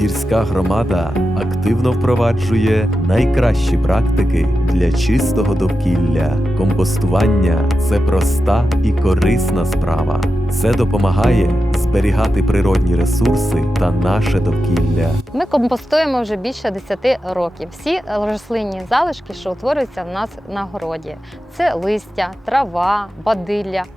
Гірська громада активно впроваджує найкращі практики для чистого довкілля. Компостування це проста і корисна справа. Це допомагає зберігати природні ресурси та наше довкілля. Ми компостуємо вже більше 10 років. Всі рослинні залишки, що утворюються в нас на городі, це листя, трава, бадилля,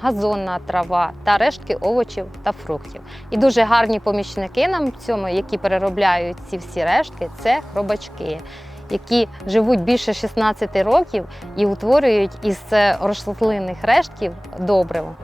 газонна трава та рештки овочів та фруктів. І дуже гарні помічники нам в цьому, які переробляють ці всі рештки, це хробачки. Які живуть більше 16 років і утворюють із е, рослинних рештків добриво.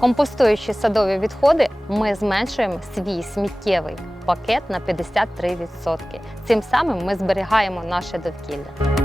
Компостуючи садові відходи, ми зменшуємо свій сміттєвий пакет на 53%. Цим самим ми зберігаємо наше довкілля.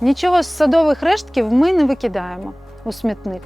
Нічого з садових рештків ми не викидаємо у смітник.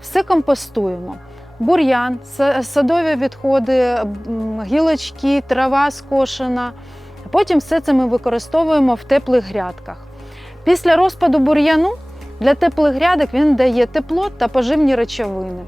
Все компостуємо. Бур'ян, садові відходи, гілочки, трава скошена. Потім все це ми використовуємо в теплих грядках. Після розпаду бур'яну для теплих грядок він дає тепло та поживні речовини.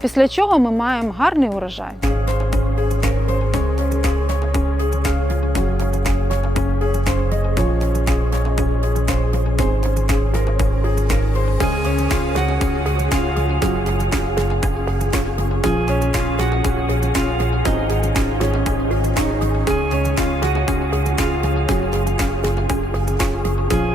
Після чого ми маємо гарний урожай.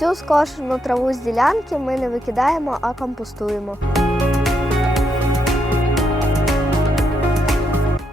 Всю скошену траву з ділянки ми не викидаємо, а компостуємо.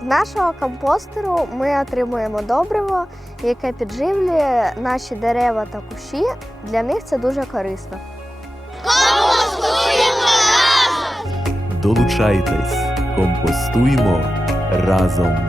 З нашого компостеру ми отримуємо добриво, яке підживлює наші дерева та кущі. Для них це дуже корисно. Компостуємо! Долучайтесь, компостуймо разом.